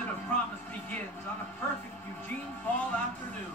season of promise begins on a perfect Eugene fall afternoon.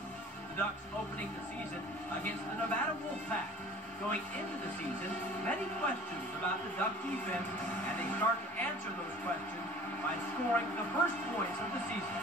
The Ducks opening the season against the Nevada Wolfpack. Going into the season, many questions about the Duck defense, and they start to answer those questions by scoring the first points of the season.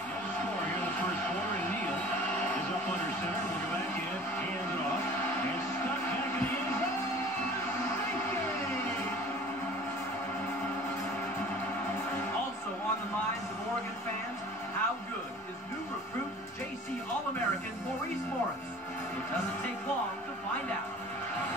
Long to find out.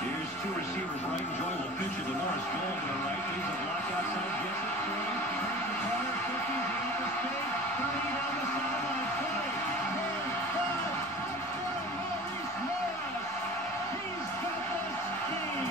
Here's two receivers right. Joey will pitch it to Morris. Going to the right. Leaves a block outside. Gets it. Turns the corner. 50. He's in the space. 30 down the sideline. 20. 10. 5. Touchdown. Maurice Morris. He's got the speed.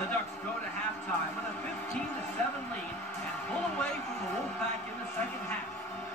The Ducks go to halftime with a 15-7 lead and pull away from the Wolfpack in the second half.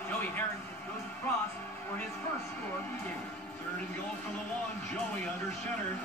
Joey Harrington goes across for his first score of the year. Joey under center.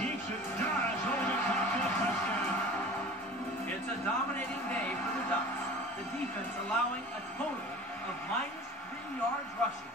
Keeps it. Dives over the top to a touchdown. It's a dominating day for the Ducks. The defense allowing a total of minus three yards rushing.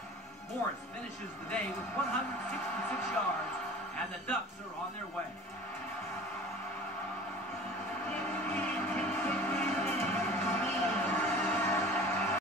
Morris finishes the day with 166 yards, and the Ducks are on their way.